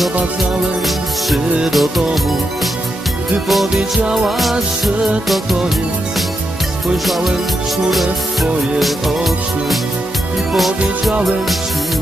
Doprowadzałem się do domu. Gdy powiedziałaś, że to koniec. Spojrzałem czule w twoje oczy I powiedziałem ci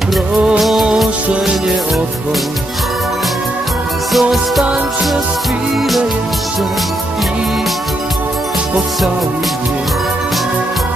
Proszę nie odchodź. Zostań przez chwilę jeszcze I pocałuj mnie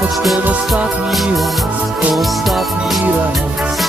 Choć ten ostatni raz ostatni raz.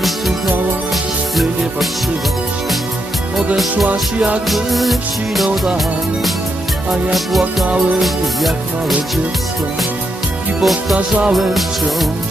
Nie słuchałaś, ty nie patrzyłaś. Odeszłaś jakby w siną dal A ja płakałem jak małe dziecko I powtarzałem wciąż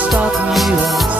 Choć ten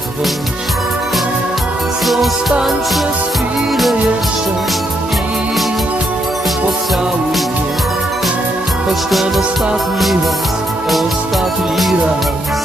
odchodź Zostań przez chwilę jeszcze I pocałuj mnie. Choć ten ostatni raz, ostatni raz.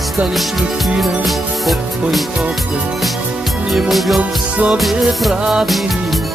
Staliśmy chwilę pod twoim Nie mówiąc sobie prawie nic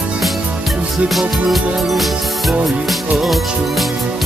Łzy popłynęły z twoich oczu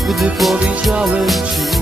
Gdy powiedziałem ci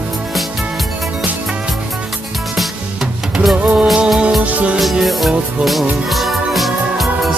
Proszę nie odchodź.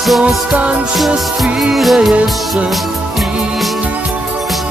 Zostań przez chwilę jeszcze I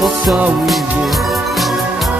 pocałuj mnie.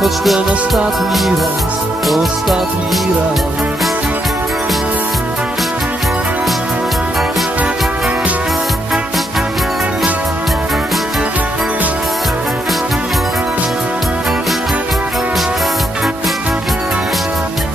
Choć ten ostatni raz, ostatni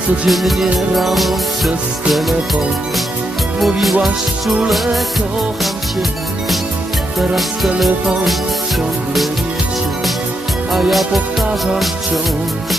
Codziennie rano przez telefon. Mówiłaś czule kocham cię. Teraz telefon ciągle liczy A ja powtarzam wciąż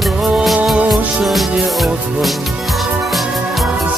Proszę nie odchodź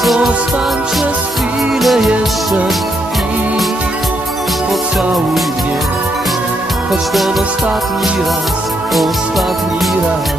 Zostań przez chwilę jeszcze I pocałuj mnie. Choć ten ostatni raz, ostatni raz